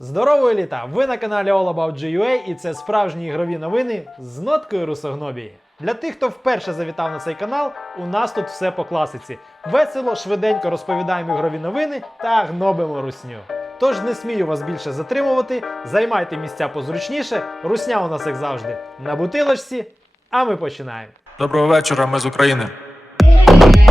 Здорово, еліта! Ви на каналі All About GUA і це справжні ігрові новини з ноткою русогнобії. Для тих, хто вперше завітав на цей канал, у нас тут все по класиці. Весело, швиденько розповідаємо ігрові новини та гнобимо русню. Тож не смію вас більше затримувати, займайте місця позручніше, русня у нас, як завжди, на бутилочці, а ми починаємо. Доброго вечора, ми з України.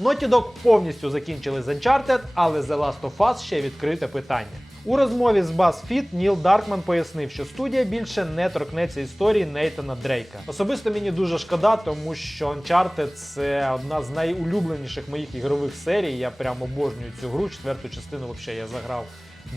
Naughty Dog повністю закінчили з Uncharted, але The Last of Us ще відкрите питання. У розмові з BuzzFeed Ніл Даркман пояснив, що студія більше не торкнеться історії Нейтана Дрейка. Особисто мені дуже шкода, тому що Uncharted це одна з найулюбленіших моїх ігрових серій. Я прям обожнюю цю гру. Четверту частину взагалі я заграв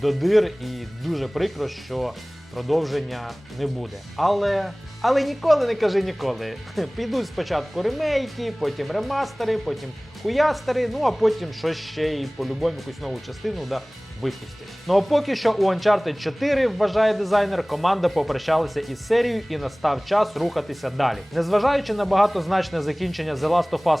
до дир, і дуже прикро, що продовження не буде. Але. Але ніколи не кажи ніколи. Підуть спочатку ремейки, потім ремастери, потім хуястери, ну а потім щось ще і по-любому якусь нову частину да, випустять. Ну а поки що у Uncharted 4, вважає дизайнер, команда попрощалася із серією і настав час рухатися далі. Незважаючи на багатозначне закінчення The Last of Us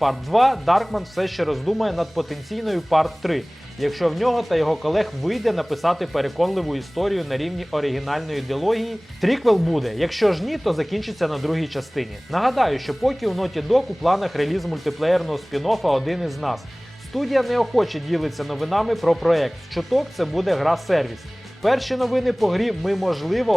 Part 2, Даркман все ще роздумує над потенційною Part 3 якщо в нього та його колег вийде написати переконливу історію на рівні оригінальної ідеології, тріквел буде. Якщо ж ні, то закінчиться на другій частині. Нагадаю, що поки у Naughty Dog у планах реліз мультиплеєрного спін-оффа один із нас. Студія неохоче ділиться новинами про проект. Чуток це буде гра-сервіс. Перші новини по грі ми можливо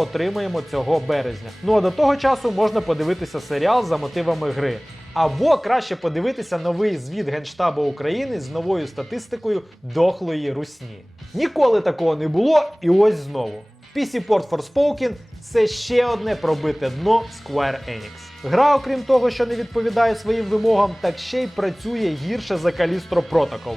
отримаємо цього березня. Ну а до того часу можна подивитися серіал за мотивами гри. Або краще подивитися новий звіт Генштабу України з новою статистикою дохлої русні. Ніколи такого не було, і ось знову. PC Port Forspoken – це ще одне пробите дно Square Enix. Гра, окрім того, що не відповідає своїм вимогам, так ще й працює гірше за Callisto Protocol.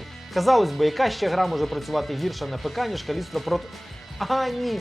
Казалось би, яка ще гра може працювати гірше на ПК, ніж Callisto Protocol? А ні,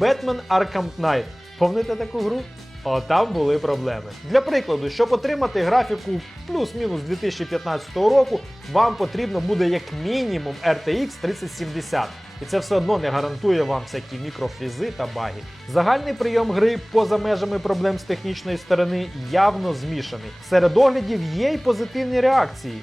Batman Arkham Knight. Помните таку гру? О, там були проблеми. Для прикладу, щоб отримати графіку плюс-мінус 2015 року, вам потрібно буде як мінімум RTX 3070. І це все одно не гарантує вам всякі мікрофрізи та баги. Загальний прийом гри поза межами проблем з технічної сторони явно змішаний. Серед оглядів є й позитивні реакції.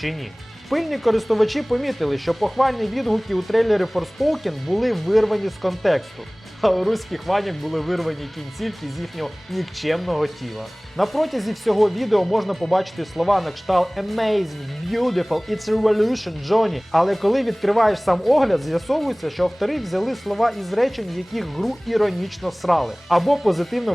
Чи ні? Пильні користувачі помітили, що похвальні відгуки у трейлері Forspoken були вирвані з контексту. А у руських ванyak були вирвані кінцівки з їхнього нікчемного тіла. На протязі всього відео можна побачити слова на кшталт Amazing, Beautiful, It's Revolution, Johnny. Але коли відкриваєш сам огляд, з'ясовується, що автори взяли слова із речень, яких гру іронічно срали, або позитивно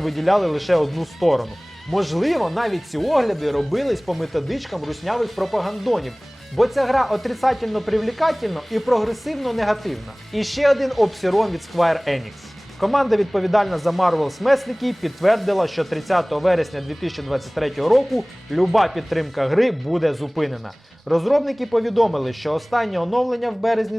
виділяли лише одну сторону. Можливо, навіть ці огляди робились по методичкам руснявих пропагандонів, Бо ця гра отрицательно привлекательно і прогресивно негативна. І ще один обсірон від Square Enix. Команда відповідальна за Marvel's Месники підтвердила, що 30 вересня 2023 року люба підтримка гри буде зупинена. Розробники повідомили, що останнє оновлення в березні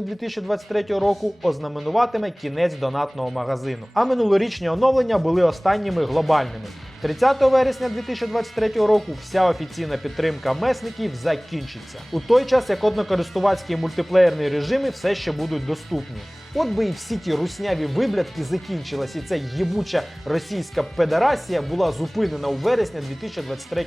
2023 року ознаменуватиме кінець донатного магазину. А минулорічні оновлення були останніми глобальними. 30 вересня 2023 року вся офіційна підтримка месників закінчиться. У той час як однокористувацькі мультиплеєрні режими все ще будуть доступні. От би і всі ті русняві виблядки закінчились, і ця єбуча російська педерасія була зупинена у вересні 2023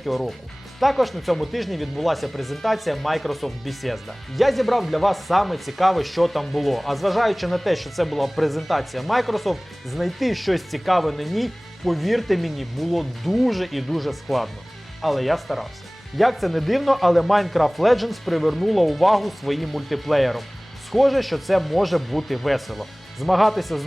року. Також на цьому тижні відбулася презентація Microsoft Bethesda. Я зібрав для вас саме цікаве, що там було. А зважаючи на те, що це була презентація Microsoft, знайти щось цікаве на ній, повірте мені, було дуже і дуже складно. Але я старався. Як це не дивно, але Minecraft Legends привернула увагу своїм мультиплеєром. Схоже, що це може бути весело. Змагатися з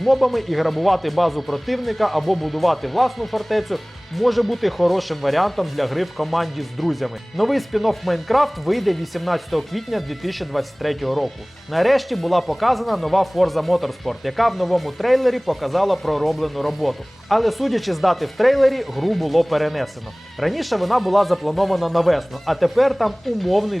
мобами і грабувати базу противника або будувати власну фортецю може бути хорошим варіантом для гри в команді з друзями. Новий спін-офф Майнкрафт вийде 18 квітня 2023 року. Нарешті була показана нова Forza Motorsport, яка в новому трейлері показала пророблену роботу. Але судячи з дати в трейлері, гру було перенесено. Раніше вона була запланована на весну, а тепер там умовний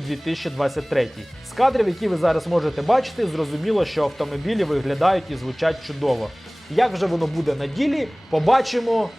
2023. З кадрів, які ви зараз можете бачити, зрозуміло, що автомобілі виглядають і звучать чудово. Як вже воно буде на ділі, побачимо.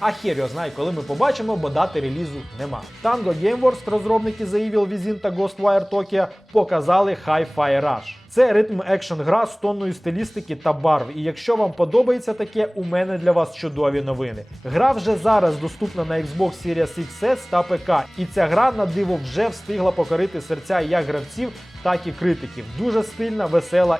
А хер його знає, коли ми побачимо, бо дати релізу нема. Tango Gameworks, розробники The Evil Within та Ghostwire Tokyo, показали Hi-Fi Rush. Це ритм екшн гра з тонною стилістики та барв. І якщо вам подобається таке, у мене для вас чудові новини. Гра вже зараз доступна на Xbox Series XS та ПК, і ця гра на диво вже встигла покорити серця як гравців, так і критиків. Дуже стильна, весела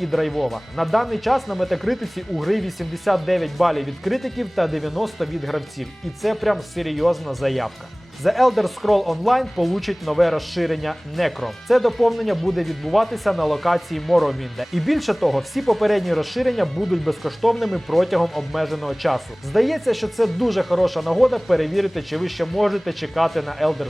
і драйвова. На даний час на метакритиці у гри 89 балів від критиків та 90 від гравців. І це прям серйозна заявка. The Elder Scroll Online получить нове розширення Necrom. Це доповнення буде відбуватися на локації Моровінда. І більше того, всі попередні розширення будуть безкоштовними протягом обмеженого часу. Здається, що це дуже хороша нагода перевірити, чи ви ще можете чекати на Elder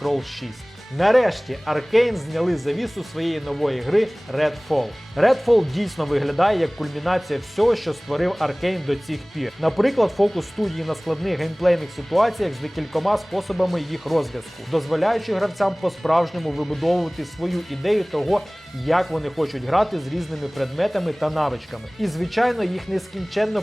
Scrolls 6. Нарешті Arkane зняли завісу своєї нової гри Redfall. Redfall дійсно виглядає як кульмінація всього, що створив Arkane до цих пір. Наприклад, фокус студії на складних геймплейних ситуаціях з декількома способами їх розв'язку, дозволяючи гравцям по-справжньому вибудовувати свою ідею того, як вони хочуть грати з різними предметами та навичками. І звичайно, їх нескінченно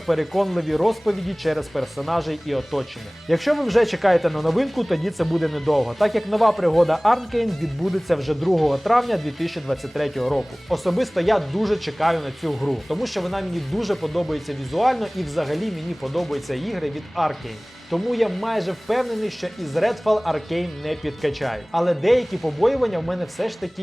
переконливі розповіді через персонажей і оточення. Якщо ви вже чекаєте на новинку, тоді це буде недовго, так як нова пригода Arkane відбудеться вже 2 травня 2023 року. Особисто я дуже чекаю на цю гру, тому що вона мені дуже подобається візуально і взагалі мені подобаються ігри від Arkane. Тому я майже впевнений, що із Redfall Arkane не підкачають. Але деякі побоювання в мене все ж таки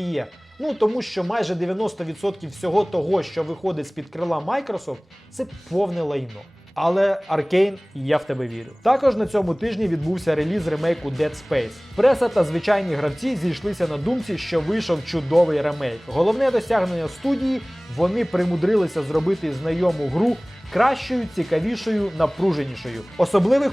є. Ну тому що майже 90% всього того, що виходить з-під крила Microsoft, це повне лайно. Але Arkane, я в тебе вірю. Також на цьому тижні відбувся реліз ремейку Dead Space. Преса та звичайні гравці зійшлися на думці, що вийшов чудовий ремейк. Головне досягнення студії вони примудрилися зробити знайому гру кращою, цікавішою, напруженішою. Особливих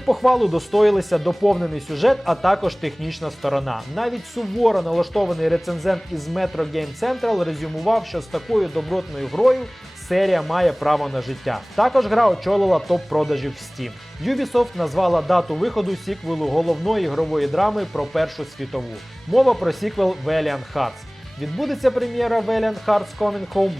похвал удостоїлися доповнений сюжет, а також технічна сторона. Навіть суворо налаштований рецензент із Metro Game Central резюмував, що з такою добротною грою серія має право на життя. Також гра очолила топ продажів в Steam. Ubisoft назвала дату виходу сіквелу головної ігрової драми про Першу світову. Мова про сіквел Valiant Hearts. Відбудеться прем'єра Valiant Hearts Coming Home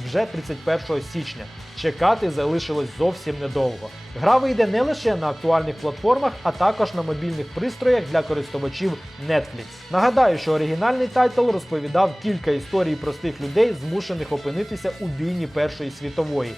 вже 31 січня. Чекати залишилось зовсім недовго. Гра вийде не лише на актуальних платформах, а також на мобільних пристроях для користувачів Netflix. Нагадаю, що оригінальний тайтл розповідав кілька історій простих людей, змушених опинитися у війні Першої світової.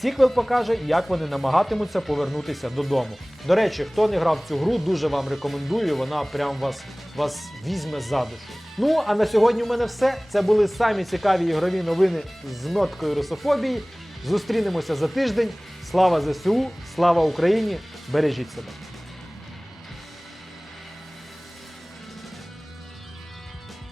Сіквел покаже, як вони намагатимуться повернутися додому. До речі, хто не грав цю гру, дуже вам рекомендую. Вона прям вас, вас візьме за душу. Ну а на сьогодні у мене все. Це були самі цікаві ігрові новини з ноткою русофобії. Зустрінемося за тиждень. Слава ЗСУ, слава Україні! Бережіть себе!